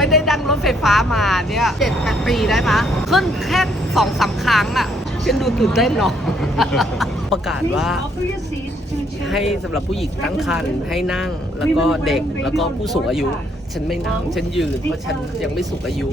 ไม่ได้ดังรถไฟฟ้ามาเนี่ยเจ็ดแปดปีได้ปะขึ้นแค่สองสามครั้งอะฉันดูตื่นเต้นเนาะประกาศว่าให้สำหรับผู้หญิงตั้งครรภ์ให้นั่งแล้วก็เด็กแล้วก็ผู้สูงอายุ ฉันไม่นั่ง ฉันยืนเพราะฉันยังไม่สูงอายุ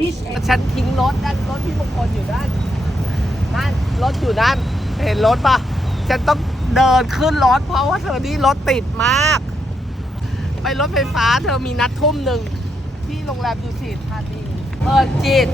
ฉันทิ้งรถด้านรถพี่มงคลอยู่ด้านนั่นรถอยู่ด้านเห็นรถปะฉันต้องเดินขึ้นรถเพราะว่าเธอนี่รถติดมาก ไปรถไฟฟ้าเธอมีนัดทุ่มหนึ่ง ที่โรงแรมดูสิตธานีเปิดจิต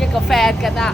ยังกับแฟนกันอะ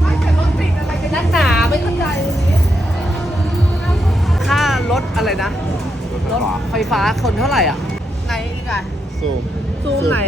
ไม่แต่รถติดอะไรกันนักหนาไม่เข้าใจวันนี้ค่ารถอะไรนะ รถไฟฟ้าคนเท่าไหร่อะ ไหนอีกอะซูมซูมไหน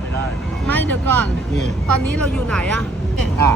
ไม่ได้ ไม่เดี๋ยวก่อนนี่ตอนนี้เราอยู่ไหนอะเนี่ยอ่า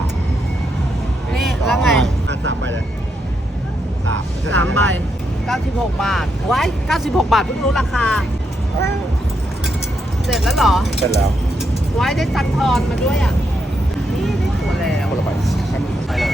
นี่แล้วไง อะสามใบเลยสาม สามใบ96 บาทไว้าย96 บาทเพิ่งรู้ราคา เสร็จแล้วเหรอเป็นแล้วไว้ได้ตันทอนมาด้วยอะ นี่ได้ตัวแล้วคนละใบไปเลย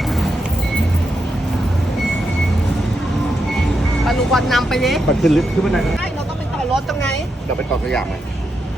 ปนุวันนำไปดิมันขึ้นลิฟต์ขึ้นบันไดนะใช่เราต้องไปต่อรถตรงไหนเดี๋ยวไปต่อตัวอย่างไหม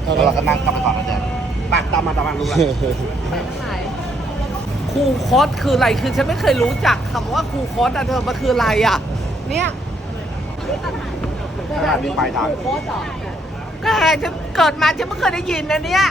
แล้วเราก็นั่งกลับไปต่อนะแจ๊ไปตามมาตามมารู้แล้วไปทางไหนครูโคดคืออะไรคือฉันไม่เคยรู้จักคำว่าครูโคดอะเธอมันคืออะไรอะ เนี่ย ขนาดนี้ปลายทางครูโคดเหรอก็แหฉันเกิดมาฉันไม่เคยได้ยินนะเนี่ย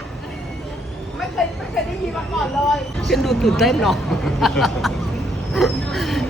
ไม่เคยไม่เคยได้ยินมาก่อนเลยฉันดูตื่นเต้นเนาะ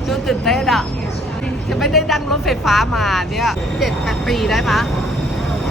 ดูตื่นเต้นอะฉันไม่ได้ดังรถไฟฟ้ามาเนี่ยเจ็ดแปดปีได้ปะ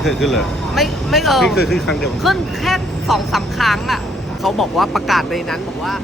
เคยขึ้นเลย ไม่ไม่เออพี่เคยขึ้นครั้งเดียว ขึ้นแค่สองสามครั้งอะ เขาบอกว่าประกาศในนั้นบอกว่า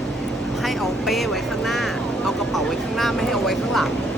ให้เอาเป้ไว้ข้างหน้า เอากระเป๋าไว้ข้างหน้าไม่ให้เอาไว้ข้างหลังแ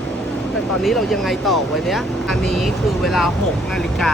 ต่ตอนนี้เรายังไงต่อวันเนี้ย อันนี้คือเวลาหกนาฬิกา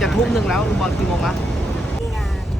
จะทุ่มหนึ่งแล้วบอลกี่โมงละ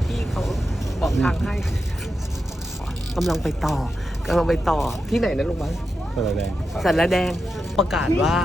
พี่เขาบอกทางให้กำลังไปต่อกำลังไปต่อที่ไหนนะลุงบังอะไรแดงสันละแดงประกาศว่า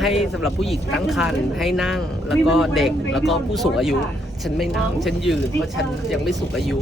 ให้สำหรับผู้หญิงตั้งครรภ์ให้นั่งแล้วก็เด็กแล้วก็ผู้สูงอายุ ฉันไม่นั่งฉันยืนเพราะฉันยังไม่สูงอายุ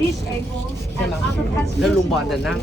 ใช่ไหมแล้วลุงบอลจะนั่ง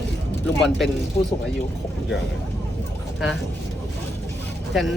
ลุงบอลเป็นผู้สูงอายุทุกอย่างเลยฮะ ฉัน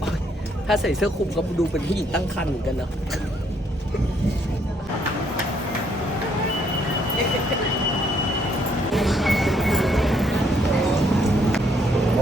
โอ๊ยถ้าใส่เสื้อคลุมก็ดูเป็นผู้หญิงตั้งครรภ์เหมือนกันเนาะ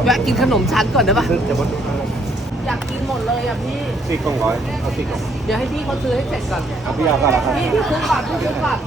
แวะกินขนมชั้นก่อนได้ปะซึ่งจะวัดอยากกินหมดเลยอะพี่ สี่กล่องร้อยเอาสี่กล่องเดี๋ยวให้พี่เขาซื้อให้เสร็จก่อนเอาพี่ยาก็แล้วครับพี่พี่ซื้อก่อนพี่ซื้อก่อน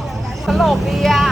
ตลกดีอะ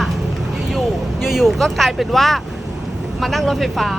อยู่ๆอยู่ๆก็กลายเป็นว่ามานั่งรถไฟฟ้า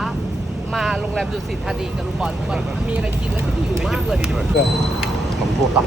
มาโรงแรมดุสิตธานีกับลุงบอลบอกมีอะไรกินแล้วก็หิวมากเลยเครื่องผมพูดต่อ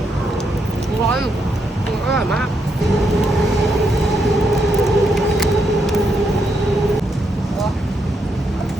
ร้อนอร่อยมาก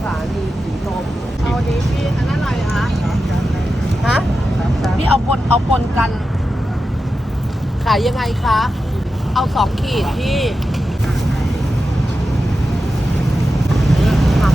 สาลีสีลมเอาอันนี้พี่อันนั้นอะไรคะฮะพี่เอาปนเอาปนกัน ขายยังไงคะ เอาสองขีดพี่อะ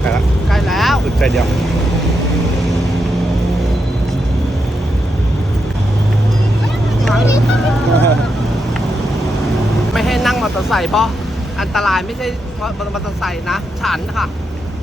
ไปแล้ว ใกล้แล้ว อึดใจเดียวไม่ให้นั่งมอเตอร์ไซค์เพราะอันตรายไม่ใช่มอมอเตอร์ไซค์นะ ฉันค่ะ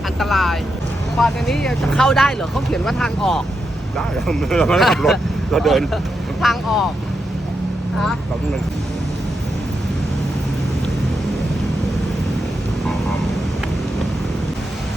อันตรายตอนนี้จะเข้าได้เหรอเขาเขียนว่าทางออก ได้เราเราไม่ได้ขับรถเราเดิน ทางออกฮะ เราต้องเดิน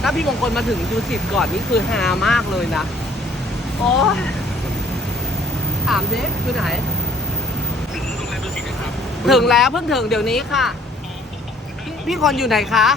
ถ้า พี่มงคลมาถึงดูสิตก่อนนี่คือฮามากเลยนะ โอ้ยถามเด็กคือไหน ถึงแล้วเพิ่งถึงเดี๋ยวนี้ค่ะ พี่พี่คนอยู่ไหนคะ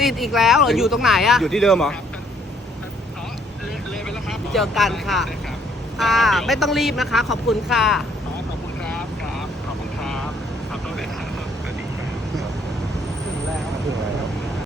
ติดอีกแล้วเหรออยู่ตรงไหนอะอยู่ที่เดิมเหรอ เจอกันค่ะ อ่า ไม่ต้องรีบนะคะ ขอบคุณค่ะ